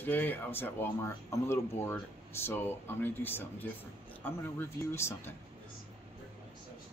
Today I was at Walmart. I'm a little bored, so I'm gonna do something different. I'm gonna review something.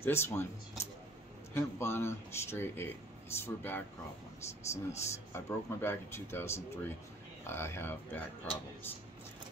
This one, Hempvana Straight 8. It's for back problems. Since I broke my back in 2003, I have back problems.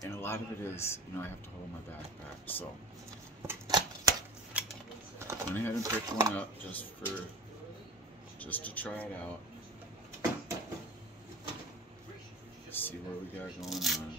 And a lot of it is, you know, I have to hold my back back. So, went ahead and picked one up just for, just to try it out. See what we got going on.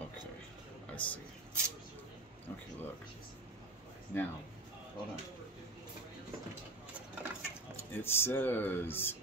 Okay, I see. Okay, look. Now, hold on. It says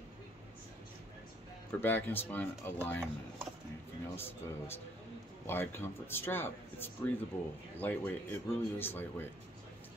for back and spine alignment. Anything else does. Wide comfort strap. It's breathable, lightweight. It really is lightweight.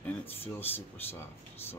And it feels super soft. So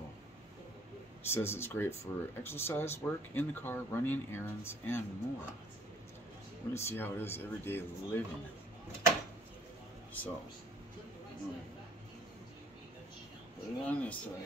says it's great for exercise, work, in the car, running errands, and more. We're going to see how it is everyday living. So, hmm. put it on this way.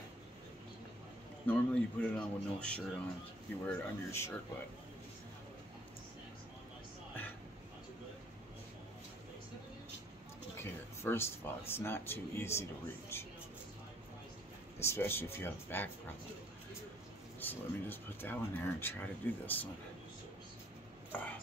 Normally you put it on with no shirt on. You wear it under your shirt, but okay. First of all, it's not too easy to reach, especially if you have a back problem. So let me just put that one there and try to do this one. Ah.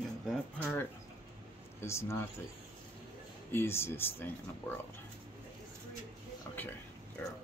Yeah, that part is not the easiest thing in the world. Okay, there.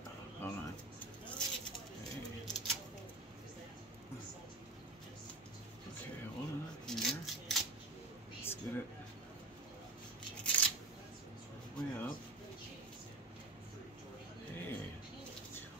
Hold on. Okay. Okay, hold on here. Let's get it way up.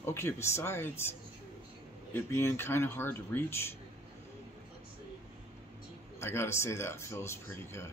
Okay, besides it being kind of hard to reach, I gotta say that feels pretty good.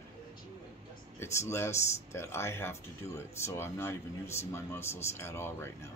It's less that I have to do it, so I'm not even using my muscles at all right now.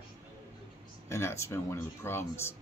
And that's been one of the problems.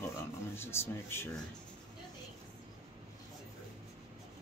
Hold on, let me just make sure.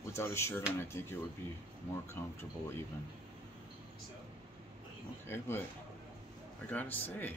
Without a shirt on, I think it would be more comfortable even. Okay, but I gotta say,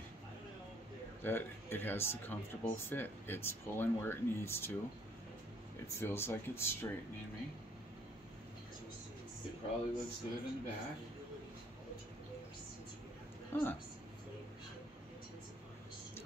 that it has the comfortable fit. It's pulling where it needs to. It feels like it's straightening me. It probably looks good in the back. Huh.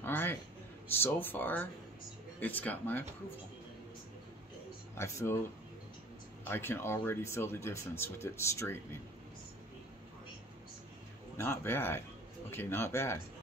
Alright, so far, it's got my approval. I feel, I can already feel the difference with it straightening. Not bad. Okay, not bad.